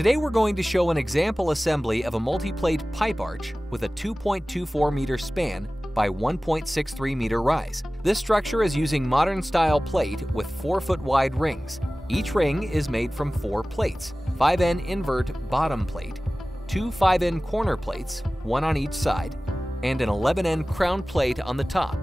Today we're going to show an example assembly of a multi-plate pipe arch with a 2.24 meter span by 1.63 meter rise. This structure is using modern style plate with 4 foot wide rings. Each ring is made from 4 plates, 5N invert bottom plate, two 5N corner plates, one on each side, and an 11N crown plate on the top.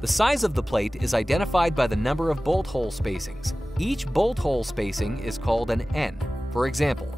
The size of the plate is identified by the number of bolt hole spacings. Each bolt hole spacing is called an N. For example,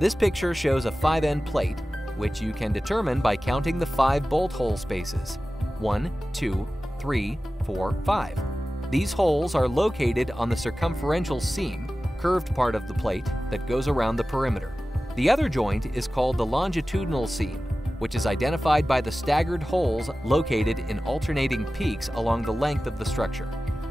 this picture shows a 5N plate, which you can determine by counting the five bolt hole spaces. 1, 2, 3, 4, 5. These holes are located on the circumferential seam, curved part of the plate that goes around the perimeter. The other joint is called the longitudinal seam, which is identified by the staggered holes located in alternating peaks along the length of the structure.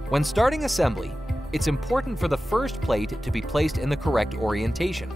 When starting assembly, it's important for the first plate to be placed in the correct orientation.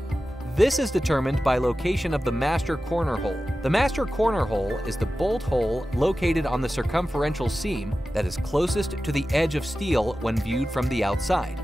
This is determined by location of the master corner hole. The master corner hole is the bolt hole located on the circumferential seam that is closest to the edge of steel when viewed from the outside.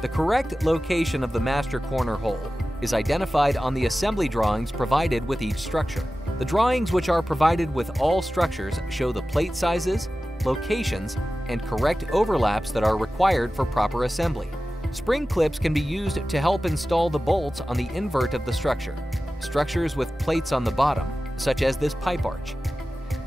The correct location of the master corner hole is identified on the assembly drawings provided with each structure. The drawings which are provided with all structures show the plate sizes, locations, and correct overlaps that are required for proper assembly. Spring clips can be used to help install the bolts on the invert of the structure. Structures with plates on the bottom, such as this pipe arch.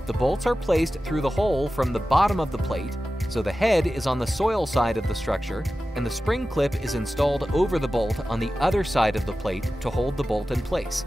The bolts are placed through the hole from the bottom of the plate, so the head is on the soil side of the structure, and the spring clip is installed over the bolt on the other side of the plate to hold the bolt in place.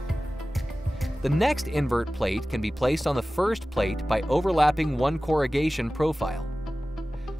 The next invert plate can be placed on the first plate by overlapping one corrugation profile.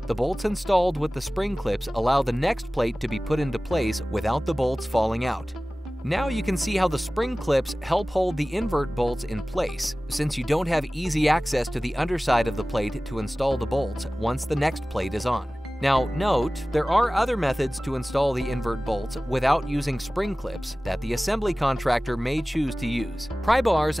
The bolts installed with the spring clips allow the next plate to be put into place without the bolts falling out. Now you can see how the spring clips help hold the invert bolts in place, since you don't have easy access to the underside of the plate to install the bolts once the next plate is on. Now note, there are other methods to install the invert bolts without using spring clips that the assembly contractor may choose to use. Pry bars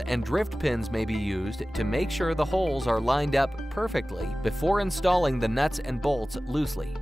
and drift pins may be used to make sure the holes are lined up perfectly before installing the nuts and bolts loosely.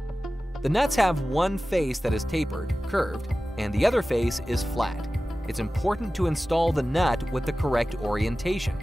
The nuts have one face that is tapered, curved, and the other face is flat. It's important to install the nut with the correct orientation.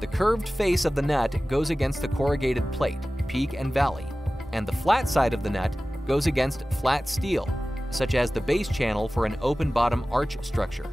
The curved face of the nut goes against the corrugated plate, peak and valley, and the flat side of the nut goes against flat steel, such as the base channel for an open bottom arch structure.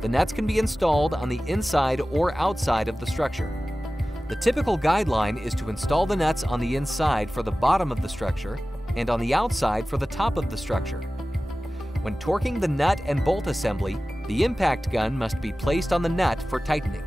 The nuts can be installed on the inside or outside of the structure. The typical guideline is to install the nuts on the inside for the bottom of the structure and on the outside for the top of the structure. When torquing the nut and bolt assembly, the impact gun must be placed on the nut for tightening.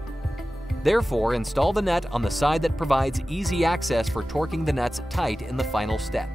Therefore, install the nut on the side that provides easy access for torquing the nuts tight in the final step.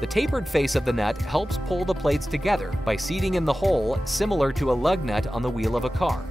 The tapered face of the nut helps pull the plates together by seating in the hole similar to a lug nut on the wheel of a car.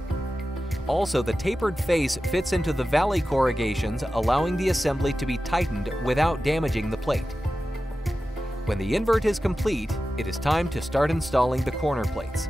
Also, the tapered face fits into the valley corrugations, allowing the assembly to be tightened without damaging the plate. When the invert is complete, it is time to start installing the corner plates.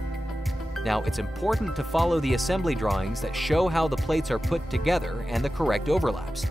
Now, it's important to follow the assembly drawings that show how the plates are put together and the correct overlaps.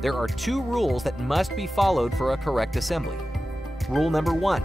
There are two rules that must be followed for a correct assembly. Rule number one,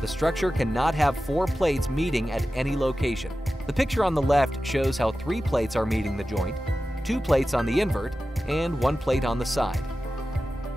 the structure cannot have four plates meeting at any location. The picture on the left shows how three plates are meeting the joint, two plates on the invert, and one plate on the side.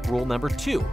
Rule number two,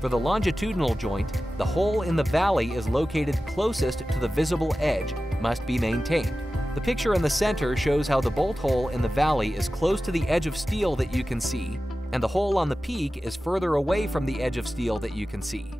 for the longitudinal joint, the hole in the valley is located closest to the visible edge must be maintained. The picture in the center shows how the bolt hole in the valley is close to the edge of steel that you can see, and the hole on the peak is further away from the edge of steel that you can see.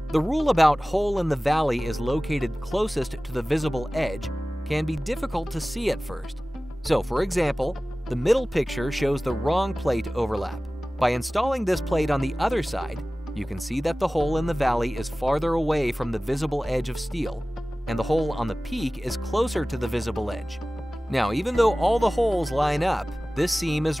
The rule about hole in the valley is located closest to the visible edge can be difficult to see at first. So for example, the middle picture shows the wrong plate overlap. By installing this plate on the other side, you can see that the hole in the valley is farther away from the visible edge of steel, and the hole on the peak is closer to the visible edge. Now, even though all the holes line up, this seam is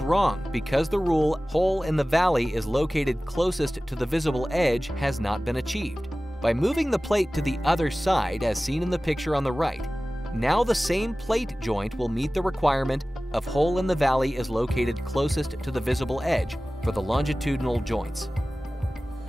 wrong because the rule hole in the valley is located closest to the visible edge has not been achieved. By moving the plate to the other side as seen in the picture on the right, now the same plate joint will meet the requirement of hole in the valley is located closest to the visible edge for the longitudinal joints.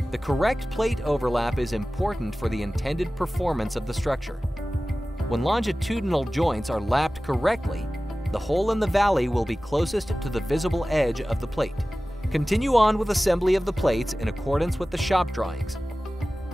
The correct plate overlap is important for the intended performance of the structure. When longitudinal joints are lapped correctly, the hole in the valley will be closest to the visible edge of the plate. Continue on with assembly of the plates in accordance with the shop drawings.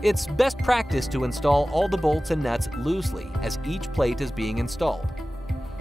It's best practice to install all the bolts and nuts loosely as each plate is being installed.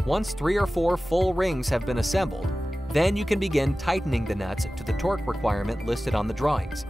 Once three or four full rings have been assembled, then you can begin tightening the nuts to the torque requirement listed on the drawings.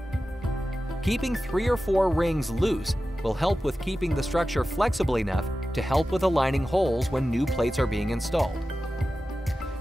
Keeping three or four rings loose will help with keeping the structure flexible enough to help with aligning holes when new plates are being installed.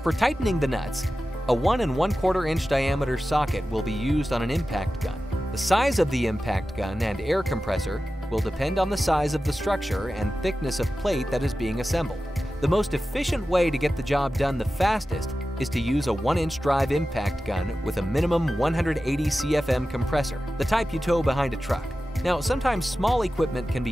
For tightening the nuts, a 1 and 1 quarter inch diameter socket will be used on an impact gun. The size of the impact gun and air compressor will depend on the size of the structure and thickness of plate that is being assembled. The most efficient way to get the job done the fastest is to use a 1-inch drive impact gun with a minimum 180 CFM compressor, the type you tow behind a truck. Now, sometimes small equipment can be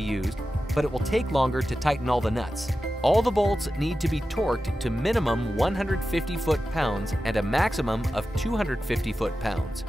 used, but it will take longer to tighten all the nuts. All the bolts need to be torqued to minimum 150 foot-pounds and a maximum of 250 foot-pounds.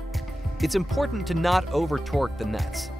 It's important to not over-torque the nuts.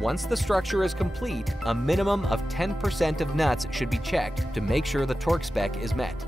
Once the structure is complete, a minimum of 10% of nuts should be checked to make sure the torque spec is met.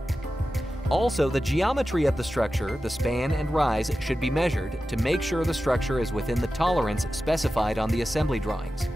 Also, the geometry of the structure, the span and rise, should be measured to make sure the structure is within the tolerance specified on the assembly drawings.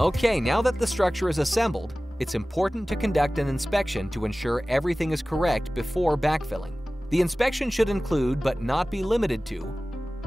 Okay, now that the structure is assembled, it's important to conduct an inspection to ensure everything is correct before backfilling. The inspection should include, but not be limited to,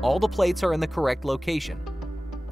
all the plates are in the correct location.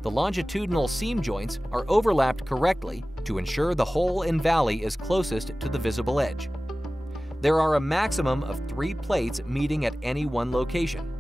The longitudinal seam joints are overlapped correctly to ensure the hole in valley is closest to the visible edge. There are a maximum of three plates meeting at any one location.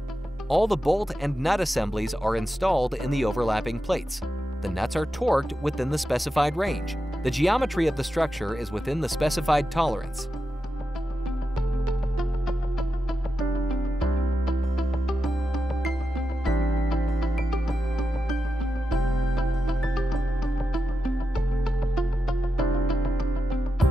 All the bolt and nut assemblies are installed in the overlapping plates. The nuts are torqued within the specified range. The geometry of the structure is within the specified tolerance.